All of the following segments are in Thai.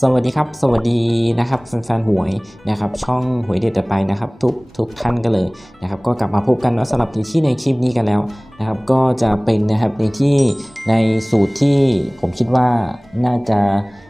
สวัสดีครับ สวัสดีนะครับแฟนๆหวยนะครับช่องหวยเด็ดต่อไปนะครับทุกทุกท่านกันเลยนะครับก็กลับมาพบกันแล้วสำหรับที่ในคลิปนี้กันแล้วนะครับก็จะเป็นนะครับในที่ในสูตรที่ผมคิดว่าน่าจะ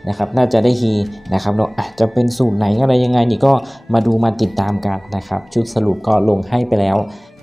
นะครับน่าจะได้ฮีนะครับเนาะจะเป็นสูตรไหนอะไรยังไงนี่ก็มาดูมาติดตามกันนะครับชุดสรุปก็ลงให้ไปแล้ว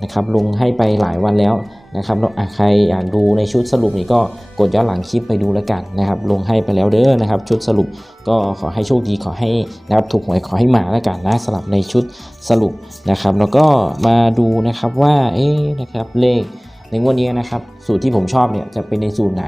นะครับลงให้ไปหลายวันแล้ว นะครับใครอยากดูในชุดสรุปนี่ก็กดย้อนหลังคลิปไปดูแล้วกันนะครับ ลงให้ไปแล้วเด้อนะครับ ชุดสรุปก็ขอให้โชคดีขอให้นะครับถูกหวยขอให้มาแล้วกันนะสลับในชุดสรุปนะครับ แล้วก็มาดูนะครับว่าเอ๊นะครับเลขในงวดนี้นะครับสูตรที่ผมชอบเนี่ยจะเป็นในสูตรไหน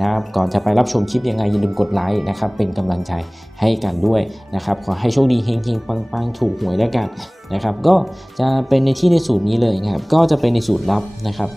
นะครับก่อนจะไปรับชมคลิปยังไงอย่าลืมกดไลค์นะครับเป็นกำลังใจให้กันด้วยนะครับขอให้โชคดีเฮงๆปังๆถูกหวยแล้วกันนะครับก็จะเป็นในที่ในสูตรนี้เลยนะครับก็จะเป็นในสูตรลับนะครับ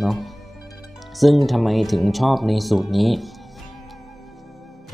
เนาะซึ่งทำไมถึงชอบในสูตรนี้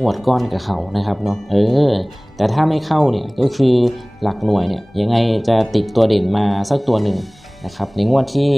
หวดก้อนกับเขานะครับเนาะเออ แต่ถ้าไม่เข้าเนี่ยก็คือหลักหน่วยเนี่ยยังไงจะติดตัวเด่นมาสักตัวหนึ่งนะครับในงวดที่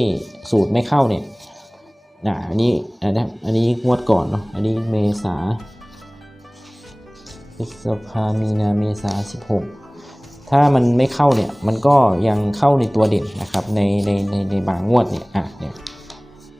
สูตรไม่เข้าเนี่ยนะอันนี้อันนี้อันนี้งวดก่อนเนาะอันนี้เมษาพฤษภามีนาเมษา16ถ้ามันไม่เข้าเนี่ยมันก็ยังเข้าในตัวเด่นนะครับในในในในบางงวดเนี่ยอะเนี่ย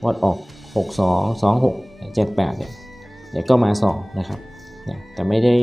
วัดออก 6 2 2 6 7 8เนี่ยเดี๋ยวก็มา 2 นะครับเนี่ยแต่ไม่ได้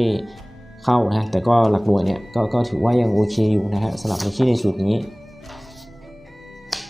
เข้านะแต่ก็หลักหน่วยเนี่ยก็ก็ถือว่ายังโอเคอยู่นะฮะสลับในที่ในสูตรนี้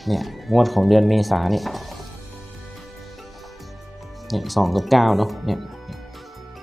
เนี่ยงวดของเดือนเมษาเนี่ยเนี่ยสองกับเก้าเนาะเนี่ย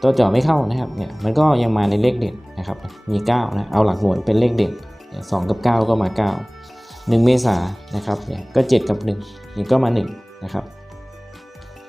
ตัวจ่อไม่เข้านะครับเนี่ยมันก็ยังมาในเลขเด่นนะครับมี9นะเอาหลักหน่วยเป็นเลขเด่นสองกับ 9 ก็มา 9 1 เมษานะครับเนี่ยก็ 7 กับ1นี่ก็มา 1 นะครับ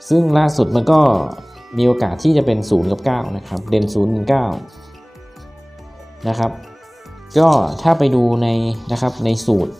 ซึ่งล่าสุดมันก็มีโอกาสที่จะเป็น 0 กับ 9 นะครับ เด่น0 1 9นะครับ ก็ถ้าไปดูในนะครับในสูตร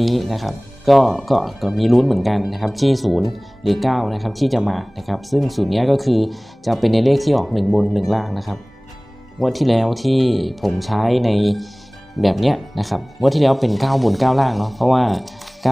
นี้นะครับ ก็ก็ก็มีลุ้นเหมือนกันนะครับที่ 0 หรือ 9 นะครับที่จะมานะครับ ซึ่งสูตรนี้ก็คือจะเป็นในเลขที่ออก 1 บน 1 ล่างนะครับงวดที่แล้วที่ผมใช้ในแบบเนี้ยนะครับงวดที่แล้วเป็น 9 บน 9 ล่างเนาะเพราะว่า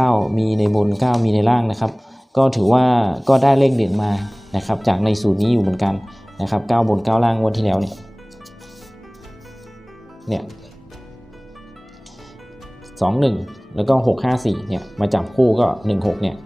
9 มีในบน 9 มีในล่างนะครับ ก็ถือว่าก็ได้เลขเด่นมานะครับจากในสูตรนี้อยู่เหมือนกันนะครับ9บน9ล่างงวดที่แล้วเนี่ยเนี่ยสองหนึ่งแล้วก็หกห้าสี่เนี่ยมาจับคู่ก็หนึ่งหกเนี่ย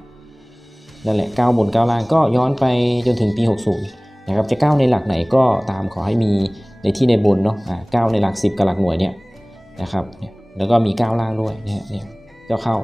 นั่นแหละ9บน9ล่างก็ย้อนไปจนถึงปี60นะครับจะ9ในหลักไหนก็ตามขอให้มีในที่ในบนเนาะอ่าเก้าในหลัก10กับหลักหน่วยเนี่ยนะครับเนี่ยแล้วก็มี9ล่างด้วยเนี่ยเนี่ยก็เข้า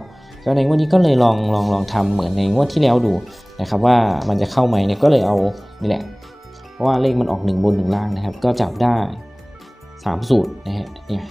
ก็ในงวดนี้ก็เลยลองลองลองทำเหมือนในงวดที่แล้วดูนะครับว่ามันจะเข้าไหมเนี่ยก็เลยเอานี่แหละ เพราะว่าเลขมันออก 1 บน 1 ล่างนะครับ ก็จับได้ 3 สูตรนะฮะเนี่ย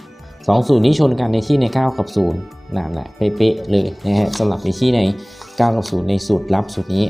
สองสูตรนี้ชนกันในที่ใน 9 กับ0นั่นแหละเป๊ะเลยนะฮะสำหรับในที่ใน 9 กับ 0 ในสูตรลับสูตรนี้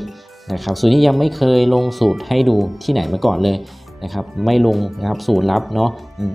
นะครับสูตรนี้ยังไม่เคยลงสูตรให้ดูที่ไหนมาก่อนเลยนะครับไม่ลงนะครับสูตรลับเนาะ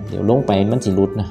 เดี๋ยวลงไปมันสิหลุดนะ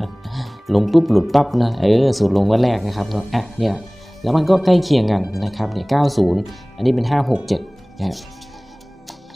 ลงปุ๊บหลุดปั๊บนะเออสูตรลงวันแรกนะครับเนาะอะเนี่ย แล้วมันก็ใกล้เคียงกันนะครับเนี่ย90อันนี้เป็น567นะฮะ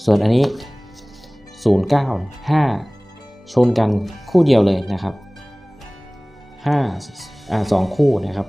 ส่วนอันนี้09 5ชนกันคู่เดียวเลยนะครับ5อ่าสองคู่นะครับ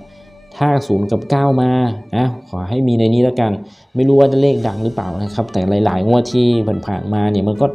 ถ้า0กับ 9 มาอะขอให้มีในนี้แล้วกัน ไม่รู้ว่าจะเลขดังหรือเปล่านะครับ แต่หลาย ๆ งวดที่ผ่านๆมาเนี่ยมันก็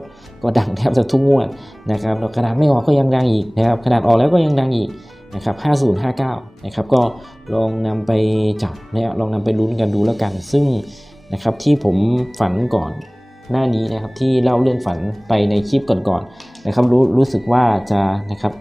ก็ดังแทบจะทุกงวดนะครับขนาดไม่ออกก็ยังดังอีกนะครับขนาดออกแล้วก็ยังดังอีก นะครับ5059นะครับก็ลองนำไปจับนะลองนำไปลุ้นกันดูแล้วกัน ซึ่งนะครับที่ผมฝันก่อนหน้านี้นะครับที่เล่าเรื่องฝันไปในคลิปก่อนๆนะครับรู้รู้สึกว่าจะนะครับ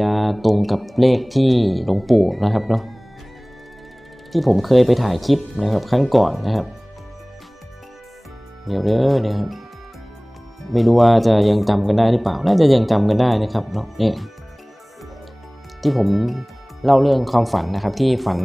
จะตรงกับเลขที่หลวงปู่นะครับเนาะที่ผมเคยไปถ่ายคลิปนะครับครั้งก่อนนะครับ เดี๋ยวเด้อเนี่ยครับไม่รู้ว่าจะยังจำกันได้หรือเปล่า น่าจะยังจำกันได้นะครับเนาะเนี่ย ที่ผมเล่าเรื่องความฝันนะครับที่ฝัน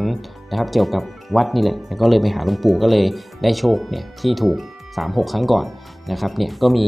นะครับเกี่ยวกับวัดนี่แหละก็เลยไปหาหลวงปู่ก็เลยได้โชคเนี่ยที่ถูก 36 ครั้งก่อนนะครับเนี่ยก็มี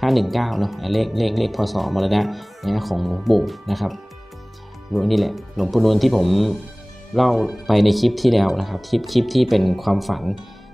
519เนาะเลขเลขเลขพศมรณะนะของหลวงปู่นะครับหลวงนี่แหละหลวงปู่นวลที่ผมเล่าไปในคลิปที่แล้วนะครับคลิปคลิปที่เป็นความฝัน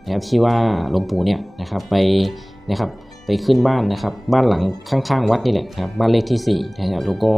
นะครับที่ว่าหลวงปู่เนี่ยนะครับไปนะครับไปขึ้นบ้านนะครับบ้านหลังข้างๆ วัดนี่แหละนะครับบ้านเลขที่4นะครับแล้วก็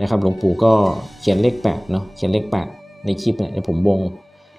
นะครับหลวงปู่ก็เขียนเลข8เนาะเขียนเลข 8 ในคลิปเนี่ยผมวง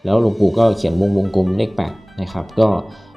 แล้วหลวงปู่ก็เขียนวงวงกลมเลข8นะครับก็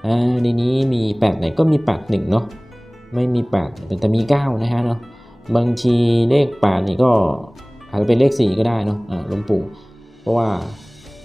อ่าในนี้มี8ไหนก็มี8 1เนาะไม่มี8แต่มี9นะฮะเนาะบางทีเลขแปดนี่ก็อาจจะเป็นเลขสี่ก็ได้เนาะหลวงปู่ เพราะว่า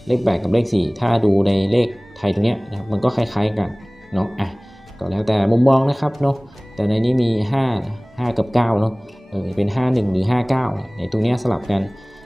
เลขแปดกับเลขสี่ถ้าดูในเลขไทยตรงเนี้ยนะครับมันก็คล้ายๆกันเนาะอะก็แล้วแต่มุมมองนะครับเนาะแต่ในนี้มี5 5 กับ9เนาะเออเป็น 5 1 หรือ 5 9 ในตรงนี้สลับกัน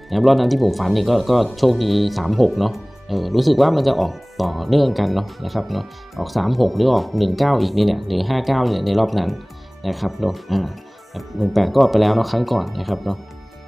นะครับรอบนั้นที่ผมฝันนี่ก็ก็โชคดี 36 เนาะเออรู้สึกว่ามันจะออกต่อเนื่องกันเนาะนะครับเนาะออก 36 หรือออก 19 อีกนี่เนี่ยหรือ 59เนี่ยในรอบนั้นนะครับเนาะอ่าหนึ่งแปดก็ไปแล้วเนาะครั้งก่อนนะครับเนาะ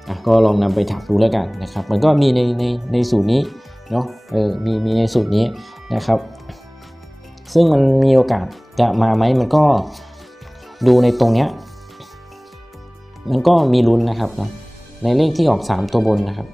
อะก็ลองนำไปถักดูแล้วกันนะครับมันก็มีในในในสูตรนี้เนาะเออมีมีในสูตรนี้นะครับ ซึ่งมันมีโอกาสจะมาไหมมันก็ดูในตรงเนี้ย มันก็มีลุ้นนะครับเนาะในเลขที่ออก 3 ตัวบนนะครับ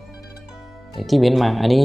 ที่เว้นมาอันนี้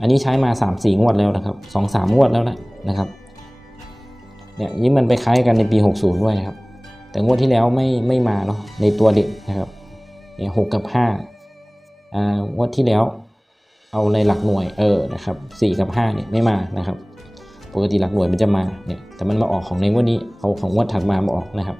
อันนี้ใช้มา3 4งวดแล้วนะครับ2 3งวดแล้วนะนะครับเนี่ยยิ่งมันไปคล้ายกันในปี 60 ด้วยครับ แต่งวดที่แล้วไม่ไม่มาเนาะในตัวเด็กนะครับเนี่ยหกกับห้าอ่างวดที่แล้วเอาในหลักหน่วยเออนะครับสี่กับห้าเนี่ยไม่มานะครับปกติหลักหน่วยมันจะมาเนี่ยแต่มันมาออกของในงวดนี้เอาของงวดถัดมามาออกนะครับ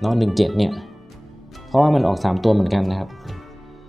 เนาะหนึ่งเจ็ดเนี่ย ราะว่ามันออก 3 ตัวเหมือนกันนะครับ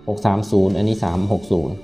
หกสามศูนย์อันนี้สามหกศูนย์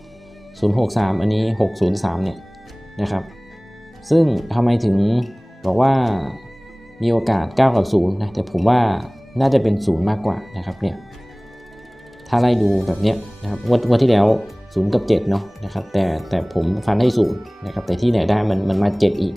ศูนย์หกสามอันนี้หกศูนย์สามเนี่ยนะครับ ซึ่งทำไมถึงบอกว่ามีโอกาส 9 กับ0นะแต่ผมว่าน่าจะเป็น 0 มากกว่านะครับเนี่ยถ้าไล่ดูแบบเนี้ยนะครับวดงวดที่แล้ว 0 กับ7เนาะนะครับแต่แต่ผมฟันให้0นะครับแต่ที่ไหนได้มันมันมา 7 อีก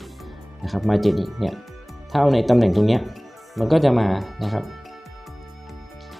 นะครับมา 7 อีกเนี่ยถ้าเอาในตำแหน่งตรงเนี้ยมันก็จะมานะครับ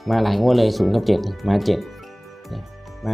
มาหลายงวดเลย0กับ7มา7เนี่ยมา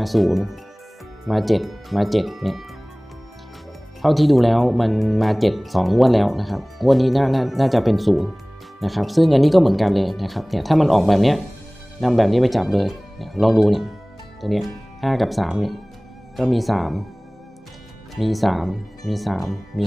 0 มา 7 มา7เนี่ยเท่าที่ดูแล้วมันมา 7 2งวดแล้วนะครับงวดนี้น่าน่าน่าจะเป็น0นะครับซึ่งอันนี้ก็เหมือนกันเลยนะครับเนี่ยถ้ามันออกแบบเนี้ยนำแบบนี้ไปจับเลยเนี่ยลองดูเนี่ยตัวเนี้ย5กับ3เนี่ยก็มี 3 มี 3 มี 3 มี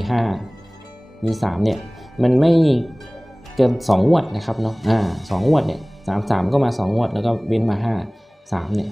5 มี3เนี่ยมันไม่เกิน2งวดนะครับเนาะอ่าสองงวดเนี่ย สามสามก็มา2งวด แล้วก็เว้นมา5 3เนี่ย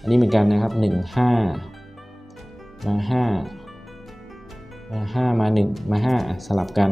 อันนี้เหมือนกันนะครับ1 5มา5มา5มา1มา5อะสลับกัน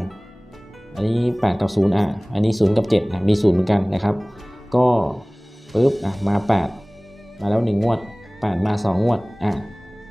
อันนี้8กับ0อะ อันนี้0กับ7นะมี0เหมือนกันนะครับ ก็ปึ๊บอะมา8มาแล้ว1งวด8มา2งวดอะ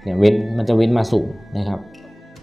เนี่ยเว้นมันจะเว้นมา0นะครับ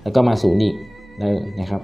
แล้วก็มา0อีกนะครับ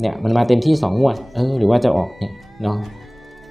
เนี่ยมันมาเต็มที่ 2 งวดเออหรือว่าจะออกเนี่ยเนาะ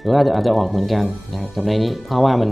หรือว่าอาจจะออกเหมือนกันนะครับกับในนี้เพราะว่ามัน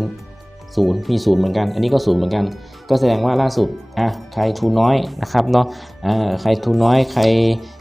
0มี0เหมือนกัน อันนี้ก็0เหมือนกัน ก็แสดงว่าล่าสุดอะใครทุนน้อยนะครับเนาะอ่าใครทุนน้อยใคร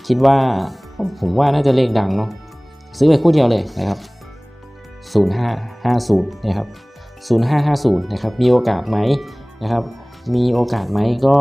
คิดว่าผมว่าน่าจะเลขดังเนาะซื้อไปคู่เดียวเลยนะครับ0550นะครับ0550นะครับมีโอกาสไหมนะครับ มีโอกาสไหมก็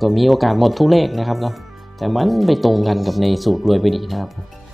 ก็มีโอกาสหมดทุกเลขนะครับเนาะแต่มันไปตรงกันกับในสูตรรวยไปดีนะครับ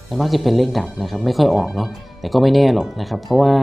แล้วมักจะเป็นเลขดับนะครับ ไม่ค่อยออกเนาะ แต่ก็ไม่แน่หรอกนะครับ เพราะว่า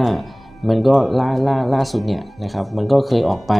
มันก็ล่าล่าล่าสุดเนี่ยนะครับ มันก็เคยออกไป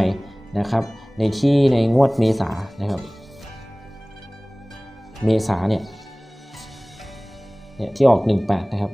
นะครับ ในที่ในงวดเมษานะครับ เมษาเนี่ยเนี่ยที่ออก 18 นะครับ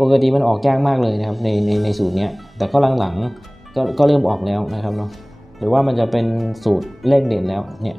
ปกติมันออกยากมากเลยนะครับในในในสูตรเนี้ย แต่ก็หลังๆก็ก็เริ่มออกแล้วนะครับเนาะ หรือว่ามันจะเป็นสูตรเลขเด่นแล้วเนี่ย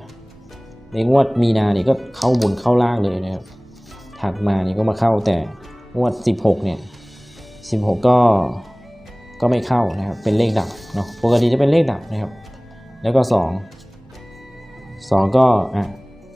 ในงวดมีนาเนี่ยก็เข้าบนเข้าล่างเลยนะครับ ถัดมานี่ก็มาเข้าแต่งวด 16 เนี่ย 16 ก็ก็ไม่เข้านะครับ เป็นเลขดับเนาะปกติจะเป็นเลขดับนะครับ แล้วก็ 2 2 ก็อะ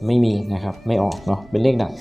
ไม่มีนะครับไม่ออกเนาะเป็นเลขดับ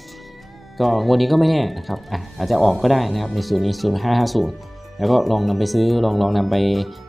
ก็งวดนี้ก็ไม่แน่นะครับอะอาจจะออกก็ได้นะครับในสูตรนี้0 5 5 0 แล้วก็ลองนำไปซื้อลองลองนำไป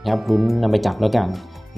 นะครับลุ้นนำไปจับแล้วกัน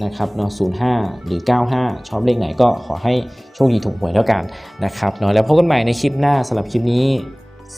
นะครับเนาะ05 หรือ 95 ชอบเลขไหนก็ขอให้โชคดีถูกหวยแล้วกันนะครับเนาะแล้วพบกันใหม่ในคลิปหน้าสำหรับคลิปนี้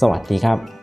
สวัสดีครับ